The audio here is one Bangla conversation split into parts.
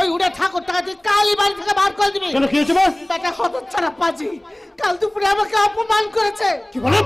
ওই উড়ে ঠাকুর টাকা দিয়ে কালই বাড়ি থেকে বার করে দিবি। কেন কি হয়েছে বেটা হতচ্ছাড়া পাজি। কাল দুপুরে আমাকে অপমান করেছে। কি বলে?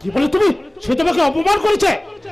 কি বলে তুমি? সে তোমাকে অপমান করেছে।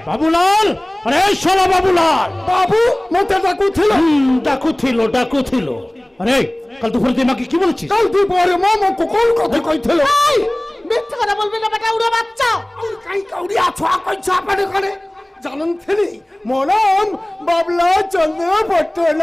বাবুলাল আরে এই শোনো বাবুলাল। বাবু মতে ডাকু ছিল। হুম, ডাকু ছিল ডাকু ছিল। আরে কাল দুপুরে তুই মাকে কি বলেছিস? কাল দুপুরে মামা কোন কথা কইছিল? এই মিথ্যে কথা বলবি না বেটা উড়ে বাচ্চা। কাই কাউরি আছো কই চাপানে করে জানেন ফেলি মনম বাবলা চন্দ্র পট্টল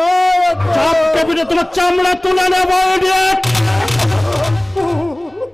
চাপ টেবিলে তোমার চামড়া তুলে নেব!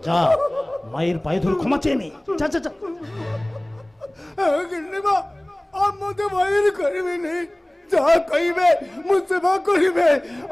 যা মায়ের পায়ে ধরে ক্ষমা চেয়ে নে। যা যা যা। গিন্নিমা আমাকে বাইর করিবে নি। যা কইবে মুসেবা করিবে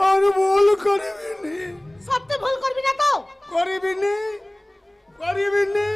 আর ভুল করিবে নি। সত্যি ভুল করবি না তো। করিবে নি করিবে নি।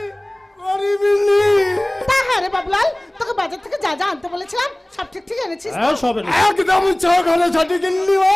হ্যাঁ রে বাবলাল তোকে বাজার থেকে যা যা আনতে বলেছিলাম সব ঠিক ঠিক এনেছিস হ্যাঁ সব এনেছি। একদম চা ঘরে ছাটি গিন্নিমা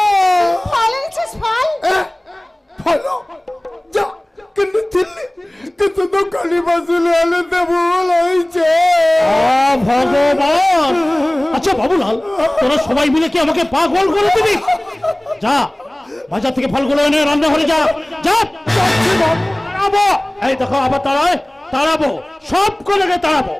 ফল এনেছিস ফল? ফলো যা কিন্তু দিল্লি কিন্তু তো কালী বাসুলে আলোতে ভুল হয়েছে। ভগবান! আচ্ছা বাবুলাল তোরা সবাই মিলে কি আমাকে পাগল করে দিবি? যা বাজার থেকে ফলগুলো এনে রান্না ঘরে যা। যা এই দেখো আবার তাড়ায় তাড়াবো সব করে তাড়াবো।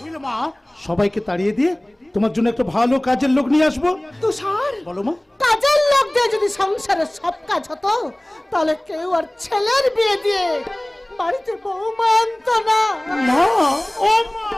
বুঝলে মা? সবাইকে তাড়িয়ে দিয়ে তোমার জন্য একটা ভালো কাজের লোক নিয়ে আসব। তুষার বলো মা। কাজের লোক দিয়ে যদি সংসারের সব কাজ হতো তাহলে কেউ আর ছেলের বিয়ে দিয়ে বাড়িতে বউ মানতো না। মা ও মা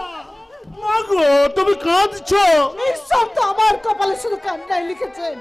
মা গো তুমি কাঁদছো? ঈশ্বর তো আমার কপালে শুধু কান্নাই লিখেছেন।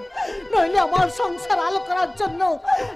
নইলে আমার সংসার আলো করার জন্য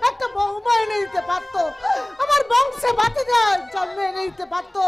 একটা বৌমা এনে দিতে পারতো। আমার বংশে বাতি এনে দিতে পারতো।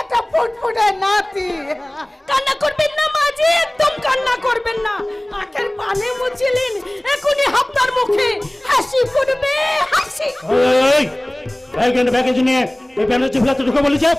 একটা ফুটফুটে নাতি। কান্না করবেন না মাঝি একদম কান্না করবেন না। আখের পানে মুছিলেন এখনই আপনার মুখে হাসি ফুটবে হাসি। এই, এই, এই, ব্যাগ এনে ব্যাগেজ নিয়ে? এই ব্যানার্জি ফেলাতে ঢুকে বলেছে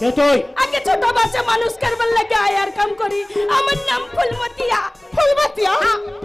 কে তুই? আগে ছোট বাচ্চা মানুষ করবার লাগে? আয়ার কাম করি। আমার নাম ফুলমতিয়া। ফুলবাতিয়া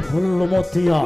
ফুল্লমতিয়া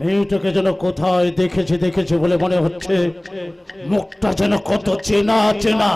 মেয়েটাকে যেন কোথায় দেখেছে দেখেছে বলে মনে হচ্ছে মুখটা যেন কত চেনা চেনা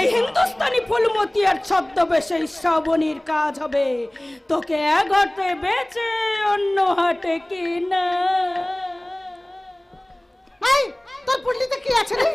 এই হিন্দুস্তানি ফুলমতিয়ার ছদ্মবেশে শ্রাবণীর কাজ হবে তোকে এক হাটে বেচে অন্য হাটে কিনা এই তোর পুটলিতে কি আছে রে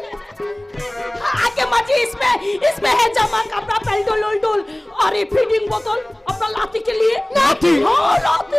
आगे माजी इसमें इसमें है जमा कपड़ा पेल्डोल उल्डोल और ये फीडिंग बोतल अपना लाती के लिए लाठी? हाँ लाती আপনার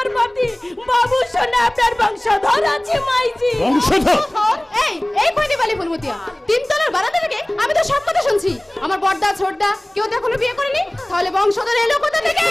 দেবার বাতি বাবু সোনা আপনার বংশধর আছে মাইজি। বংশধর? এই এই কইনি বালি ফুলমতিয়া। তিনতলার বারান্দা থেকে আমি তো সব কথা শুনছি। আমার বড়দা ছোটদা কেউ তো এখনও বিয়ে করেনি? তাহলে বংশধর এলো কোথা থেকে?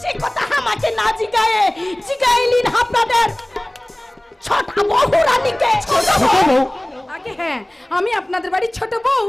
সে কথা আমাকে না জিগায়ে জিগাইলিন আপনাদের। ছোট বহু রানীকে। ছোট বউ? আগে হ্যাঁ আমি আপনাদের বাড়ির ছোট বউ।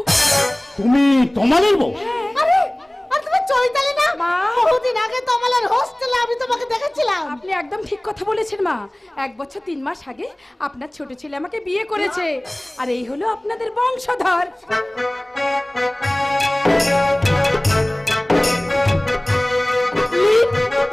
তুমি তোমাদের বউ? তুমি চৈতালি না? মা। বহুদিন আগে তো আমার হোস্টেলে আমি তোমাকে দেখেছিলাম। আপনি একদম ঠিক কথা বলেছেন মা। এক বছর তিন মাস আগে আপনার ছোট ছেলে আমাকে বিয়ে করেছে। আর এই হলো আপনাদের বংশধর।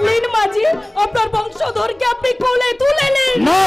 লিন মাঝি আপনার বংশধরকে আপনি কোলে তুলে নিন। না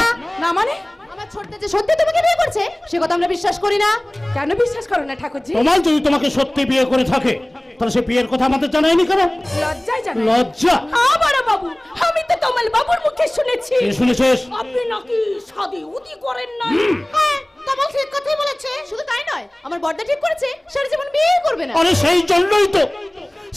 না মানে? আমার ছোট্ট যে সত্যি তোমাকে বিয়ে করছে সে কথা আমরা বিশ্বাস করি না। কেন বিশ্বাস করো না ঠাকুরজি? তোমার যদি তোমাকে সত্যি বিয়ে করে থাকে তাহলে সে বিয়ের কথা আমাদের জানায়নি কেন? লজ্জায় লজ্জা? বড় বাবু আমি তো কমল বাবুর মুখে শুনেছি। কে শুনেছিস? আপনি নাকি সাদি উদি করেন না? হ্যাঁ তোমার ঠিক কথাই বলেছে শুধু তাই নয় আমার বড়দা ঠিক করেছে সারা জীবন বিয়ে করবে না। আরে সেই জন্যই তো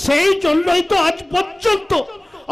সেই জন্যই তো আজ পর্যন্ত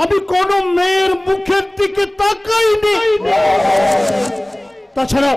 আমি কোন মেয়ের মুখের দিকে তাকাইনি। তাছাড়া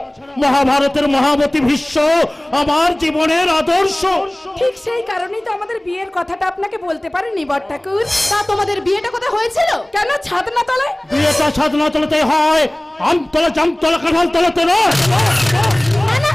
মহাভারতের মহাবতী ভীষ্ম আমার জীবনের আদর্শ। ঠিক সেই কারণেই তো আমাদের বিয়ের কথাটা আপনাকে বলতে পারেনি বড় ঠাকুর তা তোমাদের বিয়েটা কোথায় হয়েছিল? কেন ছাদ না তলায়? বিয়েটা সাধনা তলাতে হয়। আমতলা জামতলা কাঁঠাল তলাতে নয়। না না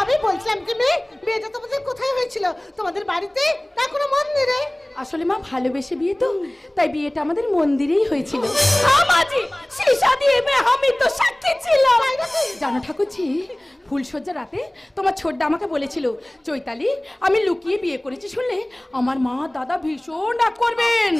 আমি বলছিলাম কি মেয়ে বিয়েটা তোমাদের কোথায় হয়েছিল? তোমাদের বাড়িতে? না কোনো মন্দিরে? আসলে মা ভালোবেসে বিয়ে তো তাই বিয়েটা আমাদের মন্দিরেই হয়েছিল। আমাজি শিশা দিয়ে মে আমি তো সাক্ষী ছিলাম জানো ঠাকুরজি ফুলসজ্জা রাতে তোমার ছোটদা আমাকে বলেছিল চৈতালি আমি লুকিয়ে বিয়ে করেছি শুনলে আমার মা দাদা ভীষণ রাগ করবেন।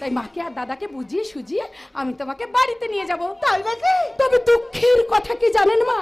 তাই মাকে আর দাদাকে বুঝিয়ে সুজিয়ে আমি তোমাকে বাড়িতে নিয়ে যাব। তাই নাকি? তবে দুঃখের কথা কি জানেন মা?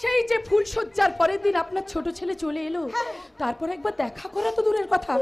সেই যে ফুল সজ্জার পরের দিন আপনার ছোট ছেলে চলে এলো তারপর একবার দেখা করা তো দূরের কথা।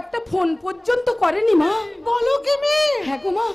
একটা ফোন পর্যন্ত করেনি মা। বলো কি মেয়ে? হ্যাঁ গো মা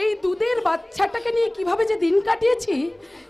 এই দুধের বাচ্চাটাকে নিয়ে কীভাবে যে দিন কাটিয়েছি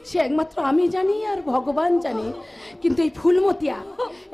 সে একমাত্র আমি জানি আর ভগবান জানি। কিন্তু এই ফুলমতিয়া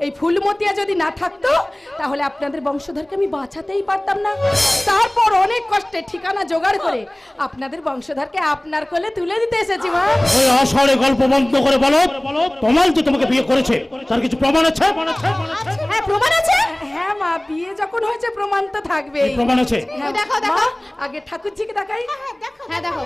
এই ফুলমতিয়া যদি না থাকতো তাহলে আপনাদের বংশধরকে আমি বাঁচাতেই পারতাম না। তারপর অনেক কষ্টে ঠিকানা জোগাড় করে আপনাদের বংশধরকে আপনার কোলে তুলে দিতে এসেছি মা। ওই আষাঢ়ে গল্প বন্ধ করে বলো। তোমাল তো তোমাকে বিয়ে করেছে তার কিছু প্রমাণ আছে? হ্যাঁ প্রমাণ আছে? হ্যাঁ মা বিয়ে যখন হয়েছে প্রমাণ তো থাকবেই। প্রমাণ আছে। হ্যাঁ, দেখাও, মা, দেখাও। আগে ঠাকুরজিকে দেখাই। হ্যাঁ দেখো। হ্যাঁ দেখো।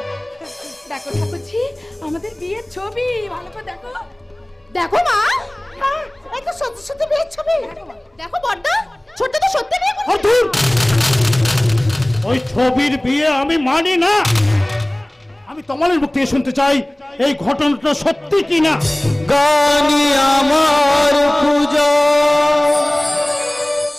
ঠাকুরজি আমাদের বিয়ের ছবি ভালো করে দেখো। দেখো মা হ্যাঁ, এই তো সত্যি সত্যি বিয়ের ছবি। দেখো বড়দা ছোট্ট তো সত্যি বিয়ে করে ওই ছবির বিয়ে আমি মানি না। আমি তোমালের মুখ থেকে শুনতে চাই এই ঘটনাটা সত্যি কি না গানি আমার পূজা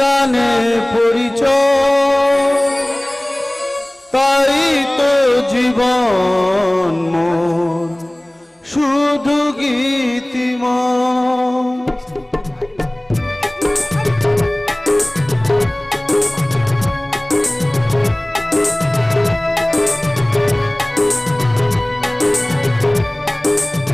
গানে পরিচয়।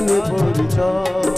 গানে পরিচয়।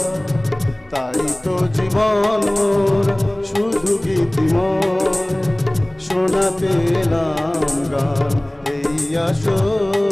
তাই তো জীবন মোর শুধু গীতিময়। শোনা পেলাম গান এই আসরে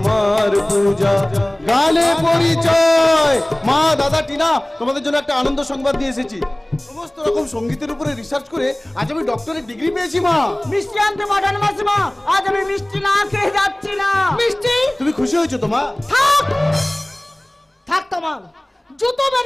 আমার পূজা। গালে পরিচয়। মা দাদা টিনা তোমাদের জন্য একটা আনন্দ সংবাদ দিয়ে এসেছি। সমস্ত রকম সঙ্গীতের উপরে রিসার্চ করে আজ আমি ডক্টরের ডিগ্রি পেয়েছি মা। মিষ্টি আনতে পাঠান মাসিমা। আজ আমি মিষ্টি না খেয়ে যাচ্ছি না। মিষ্টি? তুমি খুশি হয়েছো তো মা? থাক! থাক তোমার জুতো মেরে